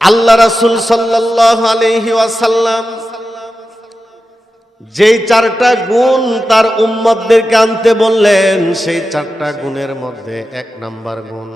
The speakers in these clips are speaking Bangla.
আল্লাহ রাসুল আলাইহি ওয়াসাল্লাম যেই চারটা গুণ তার উম্মতদেরকে আনতে বললেন, সেই চারটা গুণের মধ্যে এক নাম্বার গুণ।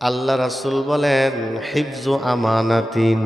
আল্লাহ রাসূল বলেন হিফজু আমানাতিন।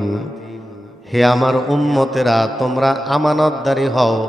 হে আমার উম্মতেরা, তোমরা আমানতদারি হও।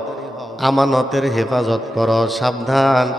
আমানতের হেফাজত করো, সাবধান।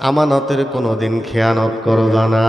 আমানতের কোনোদিন খেয়ানত করো না।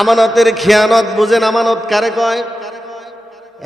আমানতের খেয়ানত বুঝেন আমানত কারে কয়?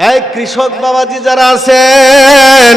এই কৃষক বাবাজি যারা আছেন,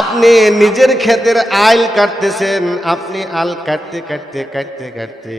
আপনি নিজের ক্ষেতের আইল কাটতেছেন, আপনি আল কাটতে কাটতে কাটতে কাটতে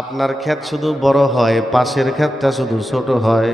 আপনার ক্ষেত শুধু বড় হয়, পাশের ক্ষেতটা শুধু ছোট হয়।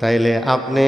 তাইলে আপনি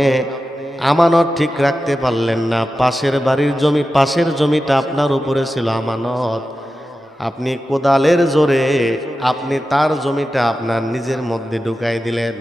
আমানত ঠিক রাখতে পারলেন না, পাশের বাড়ির জমি, পাশের জমিটা আপনার উপরে ছিল আমানত। আপনি কোদালের জোরে আপনি তার জমিটা আপনার নিজের মধ্যে ঢুকাই দিলেন।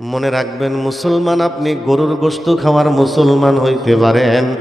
মনে রাখবেন, মুসলমান আপনি গরুর গোস্ত খাওয়ার মুসলমান হইতে পারেন।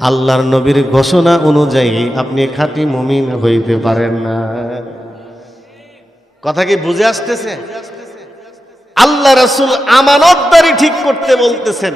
আল্লাহর নবীর ঘোষণা অনুযায়ী আপনি খাঁটি মুমিন হইতে পারেন না। কথা কি বুঝে আসতেছে? আল্লাহ রাসূল আমানতদারি ঠিক করতে বলতেছেন।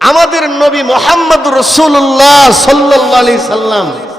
আমাদের নবী মোহাম্মদ রসুল্লাহ সাল্লাহ সাল্লাম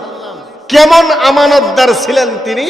কেমন আমানতদার ছিলেন তিনি?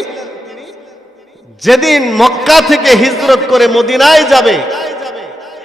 যেদিন মক্কা থেকে হিজরত করে মদিনায় যাবে,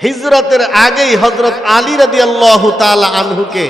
হিজরতের আগেই হজরত আলী রাদি আল্লাহ আনহুকে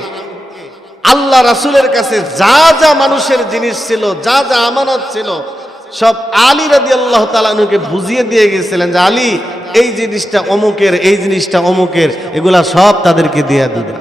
আল্লাহ রাসুলের কাছে যা যা মানুষের জিনিস ছিল, যা যা আমানত ছিল, সব আলী রাদি আল্লাহ তালানুকে বুঝিয়ে দিয়ে গেছিলেন যে, আলী, এই জিনিসটা অমুকের, এই জিনিসটা অমুকের, এগুলা সব তাদেরকে দিয়ে দিবে।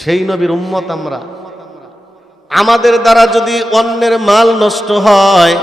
সেই নবীর উম্মত আমরা আমাদের দ্বারা যদি অন্যের মাল নষ্ট হয়,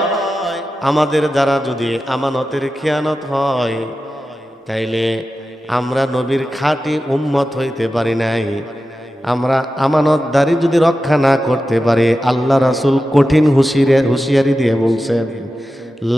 আমাদের দ্বারা যদি আমানতের খেয়ানত হয়, তাইলে আমরা নবীর খাঁটি উম্মত হইতে পারি নাই। আমরা আমানতদারি যদি রক্ষা না করতে পারি, আল্লাহ রাসুল কঠিন হুশিয়ারি, হুঁশিয়ারি দিয়ে বলছেন,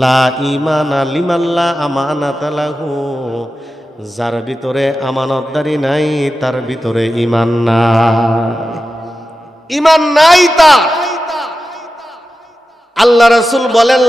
লা ইমান লিমাল্লা আমানাতালাহু যার ভিতরে আমানতদারি নাই, তার ভিতরে ইমান নাই। ইমান নাই তার। আল্লাহ রাসূল বলেন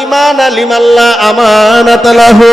ইমান লিমাল্লা আমানাতালাহু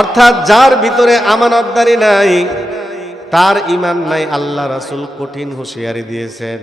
অর্থাৎ যার ভিতরে আমানতদারি নাই, তার ইমান নাই আল্লাহ রাসূল কঠিন হুঁশিয়ারি দিয়েছেন।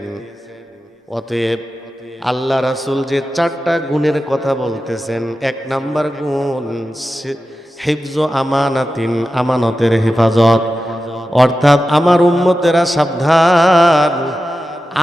অতএব আল্লাহ রাসূল যে চারটা গুণের কথা বলতেছেন, এক নাম্বার গুণ হিফজ আমানাতিন আমানতের হেফাজত। অর্থাৎ আমার উম্মতেরা সাবধান।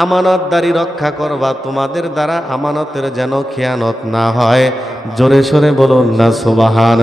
আমানতদারি রক্ষা করবা, তোমাদের দ্বারা আমানতের যেন খেয়ানত না হয়। জোরে সোরে বলুন না সুবাহান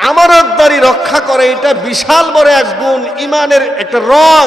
আমানতদারি রক্ষা করে এটা বিশাল বড় এক গুণ, ইমানের একটা রং।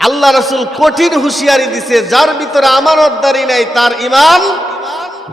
আল্লাহ রাসূল কঠিন হুঁশিয়ারি দিছে, যার ভিতরে আমানতদারি নাই, তার ইমান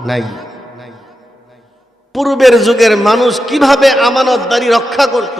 নাই। পূর্বের যুগের মানুষ কীভাবে আমানতদারি রক্ষা করত?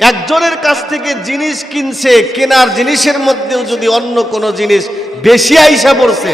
একজনের কাছ থেকে জিনিস কিনছে, কেনার জিনিসের মধ্যেও যদি অন্য কোনো জিনিস বেশি আইসা পড়ছে,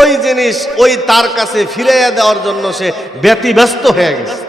ওই জিনিস ওই তার কাছে ফিরাইয়া দেওয়ার জন্য সে ব্যতিব্যস্ত হয়ে গেছে।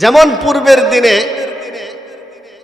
যেমন পূর্বের দিনে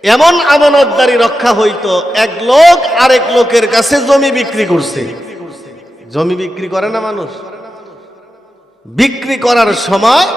এমন আমানতদারি রক্ষা হইতো, এক লোক আরেক লোকের কাছে জমি বিক্রি করছে। জমি বিক্রি করে না মানুষ? বিক্রি করার সময়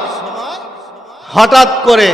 হঠাৎ করে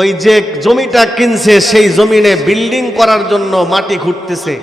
ওই যে জমিটা কিনছে, সেই জমিনে বিল্ডিং করার জন্য মাটি খুঁড়তেছে।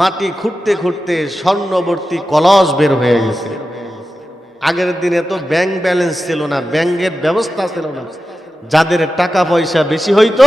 মাটি খুঁড়তে খুঁড়তে স্বর্ণবর্তী কলস বের হয়ে গেছে। আগের দিনে তো ব্যাংক ব্যালেন্স ছিল না, ব্যাংকের ব্যবস্থা ছিল না। যাদের টাকা পয়সা বেশি হইতো,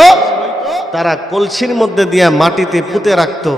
তারা কলসির মধ্যে দিয়ে মাটিতে পুঁতে রাখতো।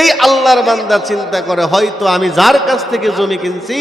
এই আল্লাহর বান্দা চিন্তা করে, হয়তো আমি যার কাছ থেকে জমি কিনছি,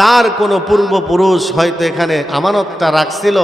তার কোনো পূর্বপুরুষ হয়তো এখানে আমানতটা রাখছিল,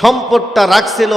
সম্পদটা রাখছিল,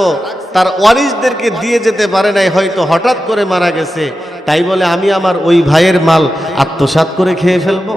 তার ওয়ারিসদেরকে দিয়ে যেতে পারে নাই, হয়তো হঠাৎ করে মারা গেছে। তাই বলে আমি আমার ওই ভাইয়ের মাল আত্মসাৎ করে খেয়ে ফেলব।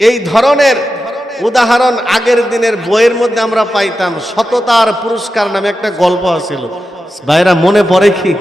এই ধরনের উদাহরণ আগের দিনের বইয়ের মধ্যে আমরা পাইতাম, সততার পুরস্কার নামে একটা গল্প আছিল। ভাইরা মনে পড়ে কি?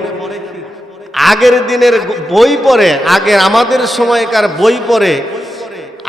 আগের দিনের বই পড়ে, আগের আমাদের সময়কার বই পড়ে,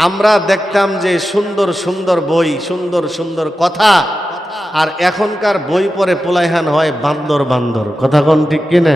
আমরা দেখতাম যে সুন্দর সুন্দর বই, সুন্দর সুন্দর কথা। আর এখনকার বই পড়ে পোলাইহান হয় বান্দর বান্দর। কথা কোন ঠিক কিনা?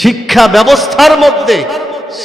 শিক্ষা ব্যবস্থার মধ্যে,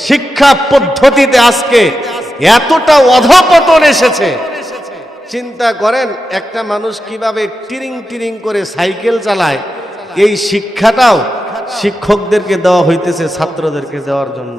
শিক্ষা পদ্ধতিতে আজকে এতটা অধপতন এসেছে। চিন্তা করেন, একটা মানুষ কীভাবে টিরিং টিরিং করে সাইকেল চালায়, এই শিক্ষাটাও শিক্ষকদেরকে দেওয়া হইতেছে, ছাত্রদেরকে দেওয়ার জন্য।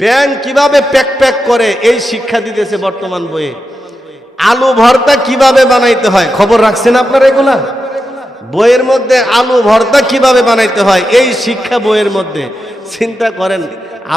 ব্যাংক কীভাবে প্যাক প্যাক করে, এই শিক্ষা দিতেছে বর্তমান বইয়ে। আলু ভর্তা কীভাবে বানাইতে হয়, খবর রাখছেন আপনারা এগুলা? বইয়ের মধ্যে আলু ভর্তা কীভাবে বানাইতে হয়, এই শিক্ষা বইয়ের মধ্যে। চিন্তা করেন,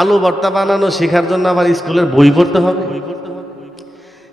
আলু ভর্তা বানানো শেখার জন্য আবার স্কুলের বই পড়তে হবে?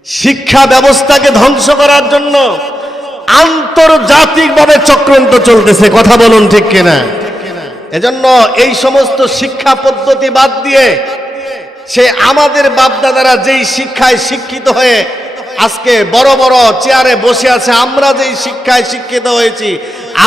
শিক্ষা ব্যবস্থাকে ধ্বংস করার জন্য আন্তর্জাতিকভাবে চক্রান্ত চলতেছে, কথা বলুন ঠিক কিনা? এজন্য এই সমস্ত শিক্ষা পদ্ধতি বাদ দিয়ে সে আমাদের বাপদাদারা যেই শিক্ষায় শিক্ষিত হয়ে আজকে বড় বড় চেয়ারে বসে আছে, আমরা যেই শিক্ষায় শিক্ষিত হয়েছি,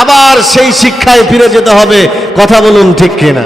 আবার সেই শিক্ষায় ফিরে যেতে হবে, কথা বলুন ঠিক কিনা?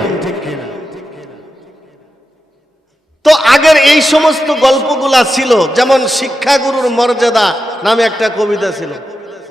তো আগের এই সমস্ত গল্পগুলা ছিল, যেমন শিক্ষাগুরুর মর্যাদা নামে একটা কবিতা ছিল।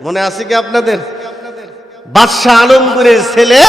মনে আছে কি আপনাদের? বাদশাহ আলমগুরের ছেলে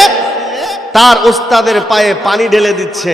তার ওস্তাদের পায়ে পানি ঢেলে দিচ্ছে।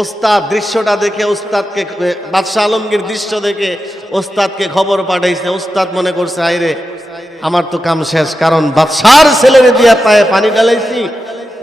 ওস্তাদ দৃশ্যটা দেখে ওস্তাদকে, বাদশাহ আলমগীর দৃশ্য দেখে ওস্তাদকে খবর পাঠাইছে। ওস্তাদ মনে করছে, আইরে, আমার তো কাম শেষ, কারণ বাদশার ছেলের দিয়া পায়ে পানি ঢালাইছি,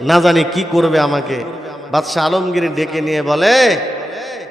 না জানি কি করবে আমাকে। বাদশাহ আলমগীর ডেকে নিয়ে বলে,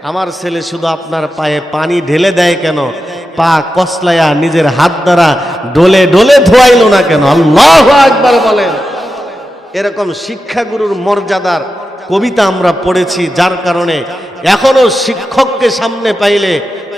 আমার ছেলে শুধু আপনার পায়ে পানি ঢেলে দেয় কেন? পা কসলাইয়া নিজের হাত দ্বারা ডোলে ডোলে ধোয়াইল না কেন? আল্লাহ একবার বলেন। এরকম শিক্ষাগুরুর মর্যাদার কবিতা আমরা পড়েছি, যার কারণে এখনও শিক্ষককে সামনে পাইলে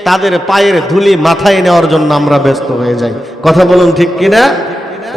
তাদের পায়ের ধুলি মাথায় নেওয়ার জন্য আমরা ব্যস্ত হয়ে যাই। কথা বলুন ঠিক কিনা?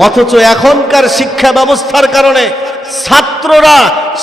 অথচ এখনকার শিক্ষা ব্যবস্থার কারণে ছাত্ররা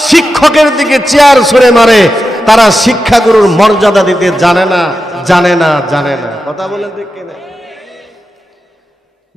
শিক্ষকের দিকে চেয়ার সরে মারে, তারা শিক্ষাগুরুর মর্যাদা দিতে জানে না। জানে না জানে না। কথা বলেন ঠিক কিনা?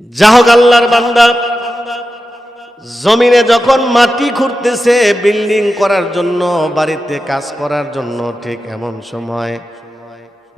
যাহক আল্লাহর বান্দা জমিনে যখন মাটি খুঁড়তেছে বিল্ডিং করার জন্য বাড়িতে কাজ করার জন্য ঠিক এমন সময়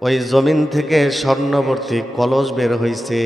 ওই জমিন থেকে স্বর্ণবর্তী কলস বের হয়েছে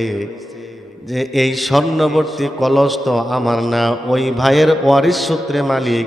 যে এই স্বর্ণবর্তী কলস তো আমার না ওই ভাইয়ের ওয়ারিস সূত্রে মালিক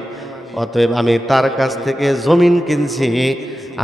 অতএব আমি তার কাছ থেকে জমিন কিনছি।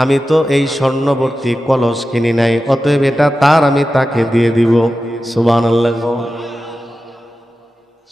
আমি তো এই স্বর্ণবর্তী কলস কিনি নাই, অতএব এটা তার আমি তাকে দিয়ে দিব। সুবান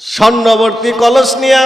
স্বর্ণবর্তী কলস নিয়ে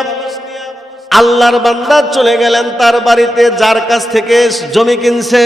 আল্লাহর বান্দা চলে গেলেন তার বাড়িতে, যার কাছ থেকে জমি কিনছে।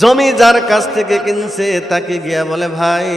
জমি যার কাছ থেকে কিনছে, তাকে গিয়া বলে, ভাই,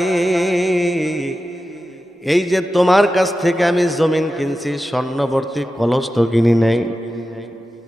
এই যে তোমার কাছ থেকে আমি জমিন কিনছি, স্বর্ণবর্তী কলস তো কিনি নাই।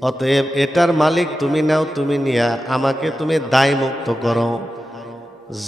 অতএব এটার মালিক তুমি নাও, তুমি নিয়া, আমাকে তুমি দায় মুক্ত করো।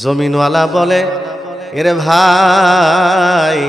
জমিনওয়ালা বলে, এরে ভাই,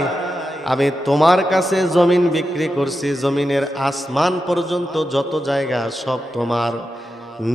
আমি তোমার কাছে জমিন বিক্রি করছি, জমিনের আসমান পর্যন্ত যত জায়গা সব তোমার,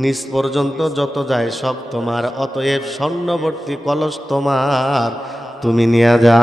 নিচ পর্যন্ত যত যায় সব তোমার, অতএব স্বর্ণবর্তী কলস তোমার, তুমি নিয়ে যা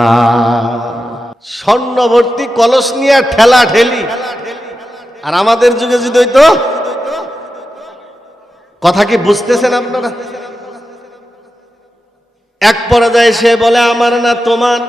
স্বর্ণবর্তী কলস নিয়ে ঠেলা ঠেলি। আর আমাদের যুগে যদি হইতো, কথা কি বুঝতেছেন আপনারা? এক পর্যায়ে সে বলে, আমার না তোমার।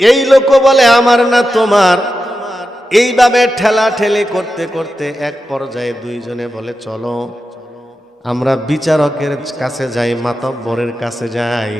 এই লোক বলে, আমার না তোমার। এইভাবে ঠেলা ঠেলে করতে করতে এক পর্যায়ে দুইজনে বলে, চলো, আমরা বিচারকের কাছে যাই, মাতব্বরের কাছে যাই।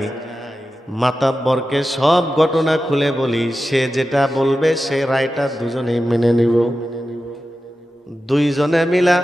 মাতাব্বরকে সব ঘটনা খুলে বলি, সে যেটা বলবে, সে রায়টা দুজনেই মেনে নিব। দুইজনে মিলা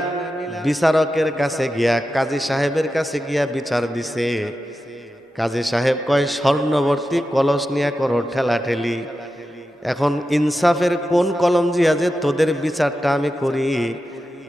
বিচারকের কাছে গিয়া, কাজী সাহেবের কাছে গিয়া বিচার দিছে। কাজী সাহেব কয়, স্বর্ণবর্তী কলস নিয়ে করো ঠেলা ঠেলি এখন ইনসাফের কোন কলম জিয়া যে তোদের বিচারটা আমি করি?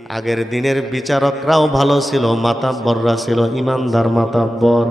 আগের দিনের বিচারকরাও ভালো ছিল, মাতাব্বররা ছিল, ইমানদার মাতাব্বর।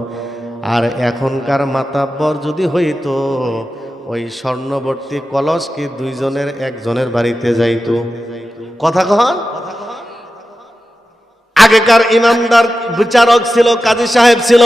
আর এখনকার মাতাব্বর যদি হইতো, ওই স্বর্ণবর্তী কলস কি দুইজনের একজনের বাড়িতে যাইতো? কথা কহন? আগেকার ইমানদার বিচারক ছিল, কাজী সাহেব ছিল।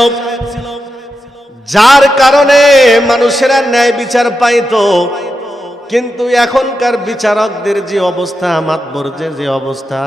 যার কারণে মানুষেরা ন্যায় বিচার পাইতো। কিন্তু এখনকার বিচারকদের যে অবস্থা মাতবর্জের যে অবস্থা,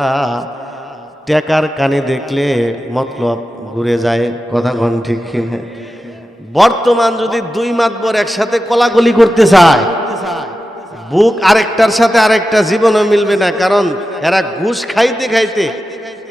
টেকার কানে দেখলে মতলব ঘুরে যায়, কথা কন ঠিক কিনা। বর্তমান যদি দুই মাতবর একসাথে কলাকলি করতে চায় বুক আরেকটার সাথে আরেকটা জীবনও মিলবে না, কারণ এরা ঘুষ খাইতে খাইতে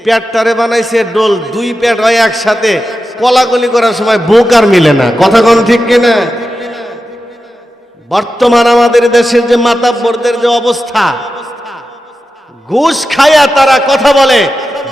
পেটটারে বানাইছে, ডোল দুই পেট হয় একসাথে, কলাকলি করার সময় বুক আর মিলে না। কথা কোন ঠিক কিনা? বর্তমান আমাদের দেশের যে মাতাব্বরদের যে অবস্থা, ঘুষ খাইয়া তারা কথা বলে,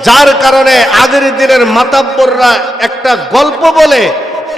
যার কারণে আগের দিনের মাতাব্বররা একটা গল্প বলে,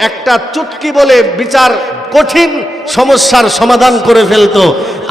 একটা চুটকি বলে বিচার কঠিন সমস্যার সমাধান করে ফেলতো।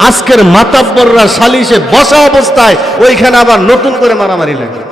আজকের মাতাব্বররা সালিশে বসা অবস্থায় ওইখানে আবার নতুন করে মারামারি লাগে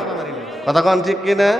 কথা কন ঠিক কিনা?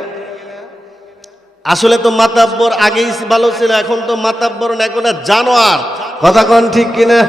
আসলে তো মাতাব্বর আগেই ভালো ছিল, এখন তো মাতাব্বর না, এখন জানোয়ার। কথা কন ঠিক কিনা?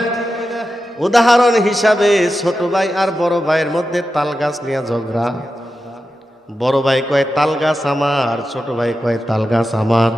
উদাহরণ হিসাবে ছোট ভাই আর বড় ভাইয়ের মধ্যে তাল গাছ নিয়ে ঝগড়া। বড় ভাই কয়, তাল গাছ আমার, ছোট ভাই কয়, তাল গাছ আমার।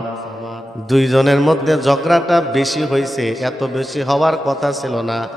দুইজনের মধ্যে ঝগড়াটা বেশি হয়েছে এত বেশি হওয়ার কথা ছিল না।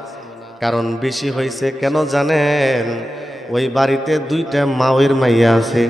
কারণ বেশি হয়েছে কেন জানেন? ওই বাড়িতে দুইটা মাওয়ের মাইয়া আছে।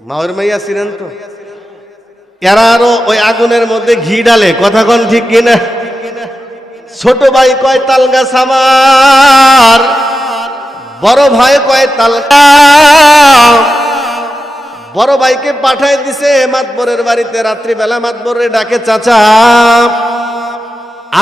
মাওয়ের মাইয়া ছিলেন তো? এরা আরও ওই আগুনের মধ্যে ঘি ডালে কথা কন ঠিক কিনা? ছোট ভাই কয়, তাল গাছ আমার। বড় ভাই কয়, তাল গাছ। বড় ভাইকে পাঠাই দিছে, মাতবরের বাড়িতে রাত্রিবেলা মাতবরে ডাকে, চাচা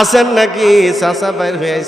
আসেন নাকি? চাচা, বাইর হয়ে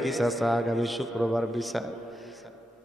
কি চাচা, আগামী শুক্রবার বিচার।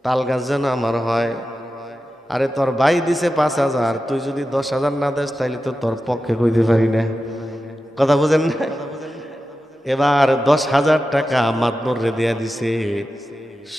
তাল গাছ যেন আমার হয়। আরে, তোর ভাই দিছে পাঁচ হাজার, তুই যদি দশ হাজার না দেস, তাইলে তো তোর পক্ষে কইতে পারি না। কথা বুঝেন না? এবার দশ হাজার টাকা মাতবরে দেয়া দিছে।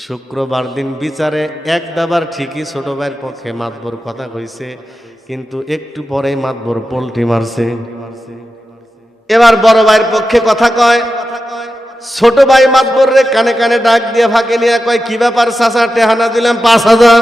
শুক্রবার দিন বিচারে এক দাবার ঠিকই ছোট ভাইয়ের পক্ষে মাতবর কথা কইছে, কিন্তু একটু পরেই মাতবর পোল্টি মারছে। এবার বড় ভাইয়ের পক্ষে কথা কয়, ছোট ভাই মাতবর রে কানে কানে ডাক দিয়ে ফাঁকে নিয়ে কয়, কি ব্যাপার চাচা, টেহানা দিলাম পাঁচ হাজার।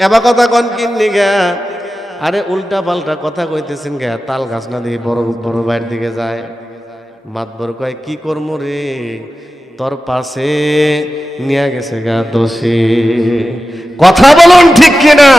এবার কথা কন কিননি গা? আরে উল্টা পাল্টা কথা কইতেছেন গা, তাল গাছ না দিয়ে বড় বড় ভাইয়ের দিকে যায়। মাতবর কয়, কি করম রে? তোর পাশে নিয়ে গেছে গা দোষে। কথা বলুন ঠিক কিনা?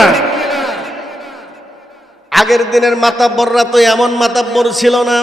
আগের দিনের মাতাব্বররা তো এমন মাতাব্বর ছিল না।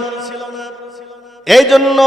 এই জন্য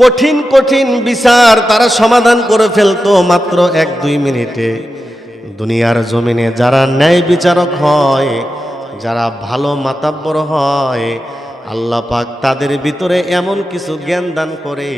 কঠিন কঠিন বিচার তারা সমাধান করে ফেলতো মাত্র এক, দুই মিনিটে। দুনিয়ার জমিনে যারা ন্যায় বিচারক হয়, যারা ভালো মাতাব্বর হয়, আল্লাহ পাক তাদের ভিতরে এমন কিছু জ্ঞান দান করে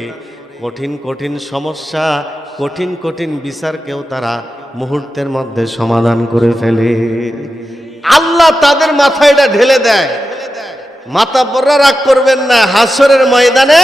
কঠিন কঠিন সমস্যা, কঠিন কঠিন বিচারকেও তারা মুহূর্তের মধ্যে সমাধান করে ফেলে। আল্লাহ তাদের মাথায় এটা ঢেলে দেয়। মাতাব্বররা রাগ করবেন না, হাসরের ময়দানে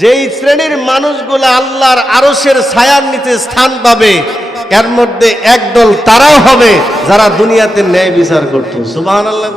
যেই শ্রেণির মানুষগুলো আল্লাহর আরশের ছায়ার নিচে স্থান পাবে, এর মধ্যে একদল তারাও হবে যারা দুনিয়াতে ন্যায় বিচার করতো। সুবাহ আল্লাহ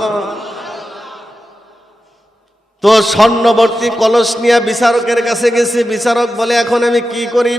তো স্বর্ণবর্তী কলস নিয়ে বিচারকের কাছে গেছে। বিচারক বলে, এখন আমি কি করি?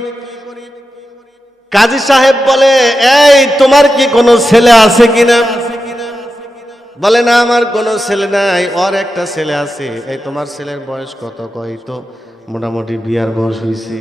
কাজী সাহেব বলে, এই, তোমার কি কোনো ছেলে আছে কিনা? বলে, না, আমার কোনো ছেলে নাই, ওর একটা ছেলে আছে। এই, তোমার ছেলের বয়স কত? কই তো, মোটামুটি বিয়ার বয়স হয়েছে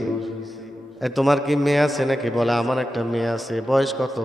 এই, তোমার কি মেয়ে আছে নাকি? বলে, আমার একটা মেয়ে আছে, বয়স কত?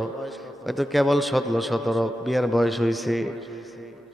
ওই তো, কেবল সতেরো সতেরো, বিয়ার বয়স হয়েছে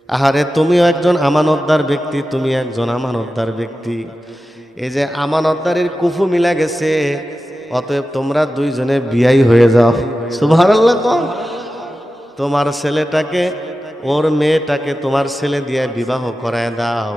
আহারে, তুমিও একজন আমানতদার ব্যক্তি তুমি একজন আমানতদার ব্যক্তি। এই যে আমানতদারের কুফু মিলা গেছে, অতএব তোমরা দুইজনে বিয়াই হয়ে যাও। কম তোমার ছেলেটাকে, ওর মেয়েটাকে তোমার ছেলে দিয়ে বিবাহ করায় দাও।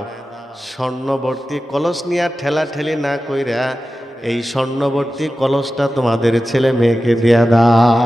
স্বর্ণবর্তী কলস নিয়ে ঠেলা ঠেলি না কইরা এই স্বর্ণবর্তী কলসটা তোমাদের ছেলে মেয়েকে দিয়া দাও।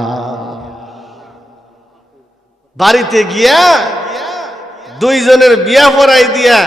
বাড়িতে গিয়া দুইজনের বিয়া পড়াই দিয়া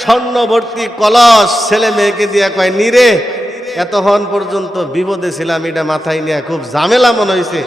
স্বর্ণবর্তী কলস ছেলে মেয়েকে দিয়া কয় নিরে এতক্ষণ পর্যন্ত বিপদে ছিলাম, এটা মাথায় নিয়ে খুব ঝামেলা মনে হয়েছে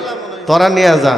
তোরা নিয়ে যা।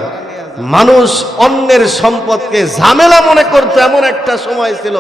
মানুষ অন্যের সম্পদকে ঝামেলা মনে করতো, এমন একটা সময় ছিল।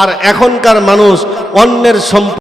আর এখনকার মানুষ অন্যের সম্পদ